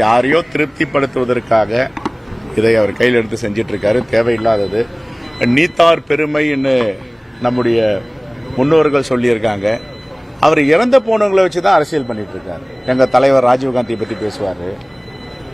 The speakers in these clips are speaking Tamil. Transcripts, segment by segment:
யாரையோ திருப்திப்படுத்துவதற்காக இதை அவர் கையில் எடுத்து செஞ்சிட்டு இருக்காரு தேவையில்லாதது. நீத்தார் பெருமைன்னு நம்முடைய முன்னோர்கள் சொல்லியிருக்காங்க. அவர் இறந்து போனவங்களை வச்சு தான் அரசியல் பண்ணிட்டு இருக்காரு எங்கள் தலைவர் ராஜீவ்காந்தி பற்றி பேசுவார்.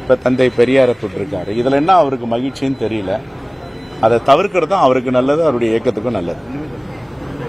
இப்போ தந்தை பெரியாரை தொட்டிருக்காரு. இதில் என்ன அவருக்கு மகிழ்ச்சின்னு தெரியல. அதை தவிர்க்கிறது தான் அவருக்கு நல்லது அவருடைய இயக்கத்துக்கும் நல்லது.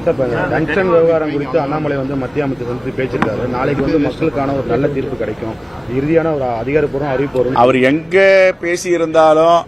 ஜங்ஷன் விவகாரம் குறித்து அண்ணாமலை வந்து மத்திய அமைச்சர் வந்து பேசியிருக்காரு. நாளைக்கு வந்து மக்களுக்கான ஒரு நல்ல தீர்ப்பு கிடைக்கும். இறுதியான ஒரு அதிகாரப்பூர்வ அறிவிப்பு வரும் அவர் எங்க பேசியிருந்தாலும்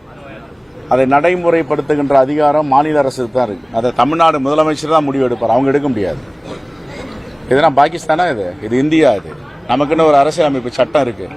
அதை நடைமுறைப்படுத்துகின்ற அதிகாரம் மாநில அரசுக்கு தான் இருக்கு. அதை தமிழ்நாடு முதலமைச்சர் தான் முடிவு எடுப்பார். அவங்க எடுக்க முடியாது. இதுனா பாகிஸ்தானா இது? இது இந்தியா இது. நமக்குன்னு ஒரு அரசியலமைப்பு சட்டம் இருக்கு.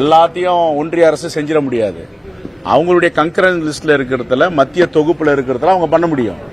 எல்லாத்தையும் ஒன்றிய அரசு செஞ்சிட முடியாது. அவங்களுடைய கங்கரன் லிஸ்ட்ல இருக்கிறதுல மத்திய தொகுப்புல இருக்கிறதுல அவங்க பண்ண முடியும்.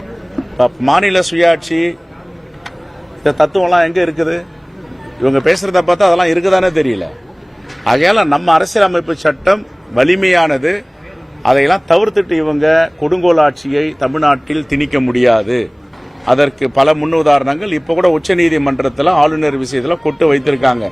மாநில சுயாட்சி இந்த தத்துவம்லாம் எங்கே இருக்குது? இவங்க பேசுகிறத பார்த்தா அதெல்லாம் இருக்குதானே தெரியல. ஆகையால் நம்ம அரசியலமைப்பு சட்டம் வலிமையானது. அதையெல்லாம் தவிர்த்துட்டு இவங்க கொடுங்கோல் ஆட்சியை தமிழ்நாட்டில் திணிக்க முடியாது. அதற்கு பல முன்னுதாரணங்கள் இப்போ கூட உச்சநீதிமன்றத்தில் ஆளுநர் விஷயத்தில் கொட்டு வைத்திருக்காங்க.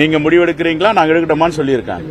நீங்கள் முடிவெடுக்கிறீங்களா? நாங்கள் எடுக்கட்டோமான்னு சொல்லியிருக்காங்க.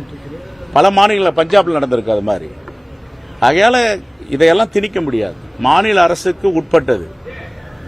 பல மாநிலங்களில் பஞ்சாபில் நடந்திருக்கு அது மாதிரி. ஆகையால் இதையெல்லாம் திணிக்க முடியாது. மாநில அரசுக்கு உட்பட்டது.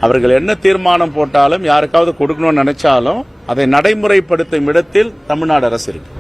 அவர்கள் என்ன தீர்மானம் போட்டாலும் யாருக்காவது கொடுக்கணும்னு நினைச்சாலும் அதை நடைமுறைப்படுத்தும் இடத்தில் தமிழ்நாடு அரசு இருக்கு.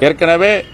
ஏற்கனவே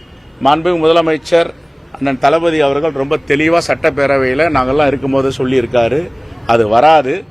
மாண்புமிகு முதலமைச்சர் அண்ணன் தளபதி அவர்கள் ரொம்ப தெளிவாக சட்டப்பேரவையில் நாங்கள்லாம் இருக்கும்போது சொல்லியிருக்காரு. அது வராது.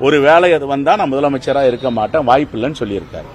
ஒரு வேலை அது வந்தால் நான் முதலமைச்சராக இருக்க மாட்டேன். வாய்ப்பில்லைன்னு சொல்லியிருக்காரு.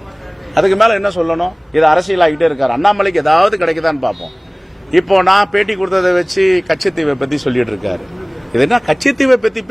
அதுக்கு மேலே என்ன சொல்லணும்? இது அரசியல் ஆகிட்டே இருக்காரு. அண்ணாமலைக்கு ஏதாவது கிடைக்குதான்னு பார்ப்போம். இப்போ நான் பேட்டி கொடுத்ததை வச்சு கச்சத்தீவை பத்தி சொல்லிட்டு இருக்காரு. இது என்ன கச்சத்தீவை பத்தி